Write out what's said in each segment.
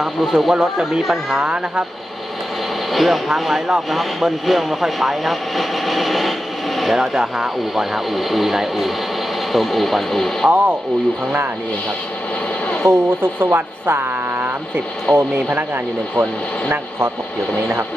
นะครับ รู้สึกว่ารถจะมีปัญหานะครับ เครื่องพังหลายรอบนะครับ เบิ้ลเครื่องไม่ค่อยไปนะครับ เดี๋ยวเราจะหาอู่ก่อนหาอู่อู่อยู่ไหนอู่ชมอู่ก่อนอู่อ๋ออู่อยู่ข้างหน้านี่เองครับ อู่สุขสวัสดิ์สามสิบโอมีพนักงานอยู่หนึ่งคนนั่งคอตกอยู่ตรงนี้นะครับ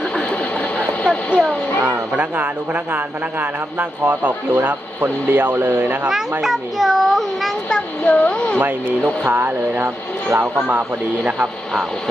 ตกยุงอ่าพนักงานดูพนักงานพนักงานนะครับ นั่งคอตกอยู่นะครับ คนเดียวเลยนะครับ นั่งไม่ตกมียุงนั่งตกยุงไม่มีลูกค้าเลยนะครับ เราก็มาพอดีนะครับ อ่าโอเค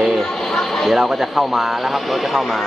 เดี๋ยวเราก็จะเข้ามาแล้วครับรถจะเข้ามา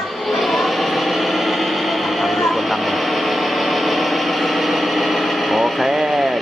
ทำดูคนดังเลยโอเค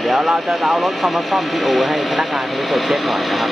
เดี๋ยวเราจะเอารถเข้ามาซ่อมที่อู่ให้พนักงานคนนี้ตรวจเช็คหน่อยนะครับ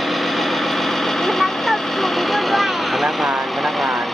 นั่งตกยุงด้วยพนักงานพนักงาน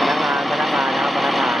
พนักงานพนักงานนะครับพนักงาน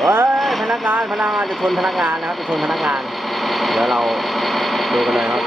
เฮ้ย พนักงานพนักงานจะชนพนักงานนะครับจะชนพนักงาน เดี๋ยวเราดูกันเลยครับ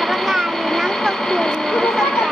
พนักงานนั่งตกยุงไม่เข้าใจ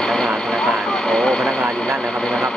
พนักงานพนักงานโอ้พนักงานอยู่นั่นนะครับเห็นไหมครับ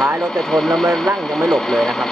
ท้ายรถจะชนแล้วมันนั่งยังไม่หลบเลยนะครับ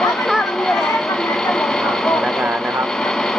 ก็เข้าอยู่แล้วอ่าพนักงานนะครับ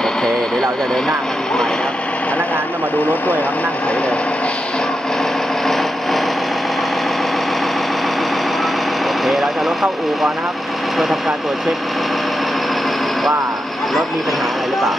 โอเคเดี๋ยวเราจะเดินหน้ากันใหม่นะครับพนักงานก็มาดูรถด้วยครับนั่งเฉยเลย โอ เคเราจะรถเข้าอู่ก่อนนะครับเพื่อทำการตรวจเช็คว่ารถมีปัญหาอะไรหรือเปล่า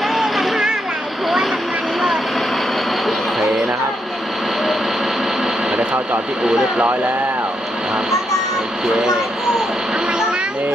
เลยมันห้าหลเพราะว่าน้ำมันหมดโอเคนะครับเราได้เข้าจอดที่อู่เรียบร้อยแล้วนะครับโอเคนี่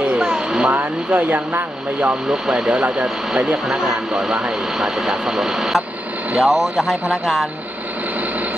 มันก็ยังนั่งไม่ยอมลุกไปเดี๋ยวเราจะไปเรียกพนักงานก่อนว่าให้มาจัดการซ่อมรถครับ เดี๋ยวจะให้พนักงาน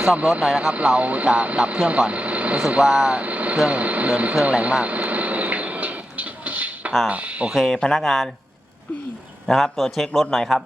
ซ่อมรถหน่อยนะครับ เราจะดับเครื่องก่อน รู้สึกว่าเครื่องเดินเครื่องแรงมาก อ่าโอเค พนักงานนะครับตรวเช็ครถหน่อยครับ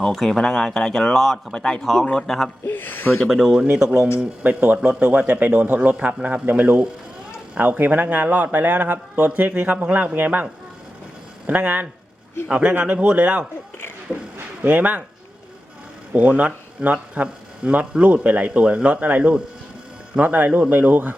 โอเค พนักงานกำลังจะลอดเข้าไปใต้ท้องรถนะครับ เพื่อจะไปดูนี่ตกลงไปตรวจรถหรือว่าจะไปโดนทดรถทับนะครับ ยังไม่รู้เอาโอเค พนักงานรอดไปแล้วนะครับ ตรวจเช็คสิครับข้างล่างเป็นไงบ้าง พนักงานเอาพนักงานไม่พูดเลยเล่าเป็นไงบ้างโอ้น็อตน็อตครับ น็อตรูดไปหลายตัวน็อตอะไรรูดน็อตอะไรรูดไม่รู้ครับ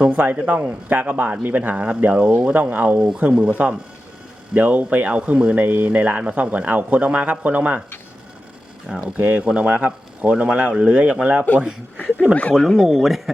สงสัยจะต้องกากบาทมีปัญหาครับ เดี๋ยวต้องเอาเครื่องมือมาซ่อม เดี๋ยวไปเอาเครื่องมือในในร้านมาซ่อมก่อนเอาคนออกมาครับ คนออกมา อ่าโอเค คนออกมาแล้วครับ คนออกมาแล้วเลื้อยออกมาแล้วคนนี่มันคนหรืองูเนี่ย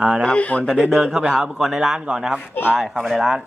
อ่านะครับ คนแต่เดี๋ยวเดินเข้าไปหาอุปกรณ์ในร้านก่อนนะครับไปเข้าไปในร้าน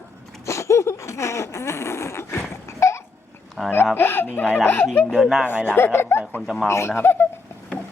อ่านะครับนี่ไงหลังพิงเดินหน้าไงหลังนะครับสงสัยคนจะเมานะครับ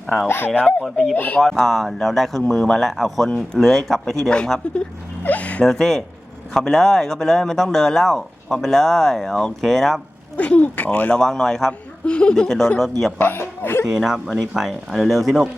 อ่าโอเคนะครับคนไปหยิบอุปกรณ์อ่าเราได้เครื่องมือมาแล้วเอาคนเลื้อยกลับไปที่เดิมครับเร็วสิเข้าไปเลยเข้าไปเลยไม่ต้องเดินแล้วเข้าไปเลยโอเคนะครับ โอ้ยระวังหน่อยครับเดี๋ยวจะโดนรถเหยียบก่อนโอเคนะครับ อันนี้ไปเอาเร็วๆสิลูก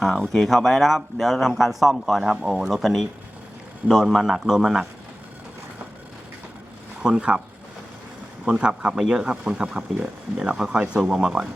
อ่าโอเคเข้าไปนะครับ เดี๋ยวเราทำการซ่อมก่อนนะครับ โอ้รถคันนี้ โดนมาหนักโดนมาหนัก คนขับ คนขับขับมาเยอะครับ คนขับขับมาเยอะ เดี๋ยวเราค่อยๆซูมออกมาก่อน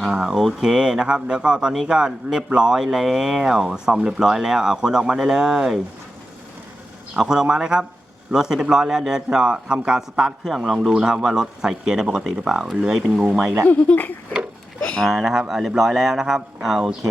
อ่าโอเคนะครับ แล้วก็ตอนนี้ก็เรียบร้อยแล้วซ่อมเรียบร้อยแล้วเอาคนออกมาได้เลย เอาคนออกมาเลยครับรถเสร็จเรียบร้อยแล้วเดี๋ยวจะทำการสตาร์ทเครื่องลองดูนะครับ ว่ารถใส่เกียร์ได้ปกติหรือเปล่าเลื้อยเป็นงูมาอีกแล้วอ่านะครับอ่าเรียบร้อยแล้วนะครับอ่าโอเค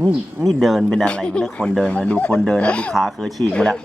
นี่นี่เดินเป็นอะไรไม่ได้คนเดินมาดูคนเดินนะดูขาเคยฉีกมาแล้ว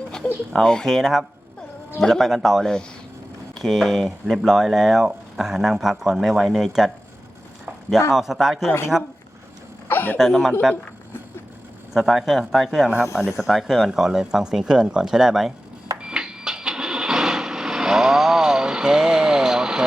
เอาโอเคนะครับ ดี๋ยวเราไปกันต่อเลย โอเค เรียบร้อยแล้ว อ่านั่งพักก่อนไม่ไหวเหนื่อยจัด เดี๋ยวเอาสตาร์ทเครื่องสิครับ เดี๋ยวเติมน้ำมันแป๊บ สตาร์ทเครื่องสตาร์ทเครื่องนะครับ อะเดี๋ยวสตาร์ทเครื่องกันก่อนเลยฟังเสียงเครื่องกันก่อนใช้ได้ไหมอ๋อโอเค โอเค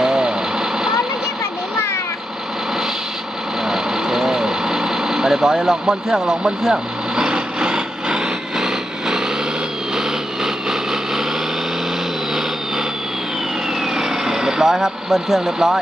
อ๋อไม่ใช่แบบนี้มาล่ะอ่าโอเคมาเรียบร้อยแล้วลองเบิ้ลเครื่องลองเบิ้ลเครื่อง เรียบร้อยครับเบิ้ลเครื่องเรียบร้อย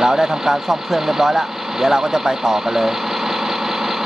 เราได้ทำการซ่อมเครื่องเรียบร้อยแล้วเดี๋ยวเราก็จะไปต่อกันเลย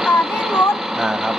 ต่อที่รถอ่าครับ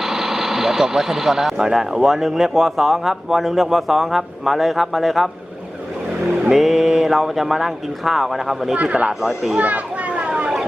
เดี๋ยวจบไว้แค่นี้ก่อนนะครับได้วอหนึ่งเรียกวอสองครับวอหนึ่งเรียกวอสองครับ มาเลยครับมาเลยครับ มีเราจะมานั่งกินข้าวกันนะครับ วันนี้ที่ตลาดร้อยปีนะครับ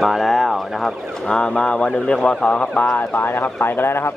มาแล้วนะครับอ่ามาวันหนึ่งเรียกวอสองครับไปไปนะครับ ไปกันแล้วนะครับ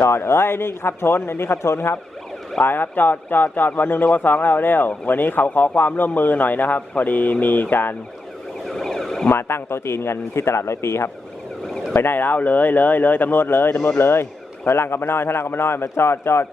จอดเอ้ยนี่ขับชนอันนี้ขับชนครับ ไปครับจอดจอดจอดวันหนึ่งในวันสองแล้วเร็ววันนี้เขาขอความร่วมมือหน่อยนะครับ พอดีมีการมาตั้งโต๊ะจีนกันที่ตลาดร้อยปีครับ ไปได้แล้วเลยเลยเลยตำรวจเลยตำรวจเลยถอยหลังกับมาหน่อยถอยหลังกับมาหน่อยมาจอดจอด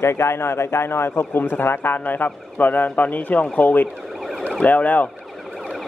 ใกล้ๆหน่อยใกล้ๆหน่อยควบคุมสถานการณ์หน่อยครับตอนตอนนี้ช่วงโควิดแล้วแล้ว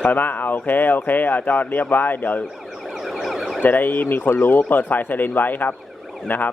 ถอยมาเอาโอเคโอเคอจอดเรียบไว้เดี๋ยว จะได้มีคนรู้เปิดไฟไซเรนไว้ครับนะครับ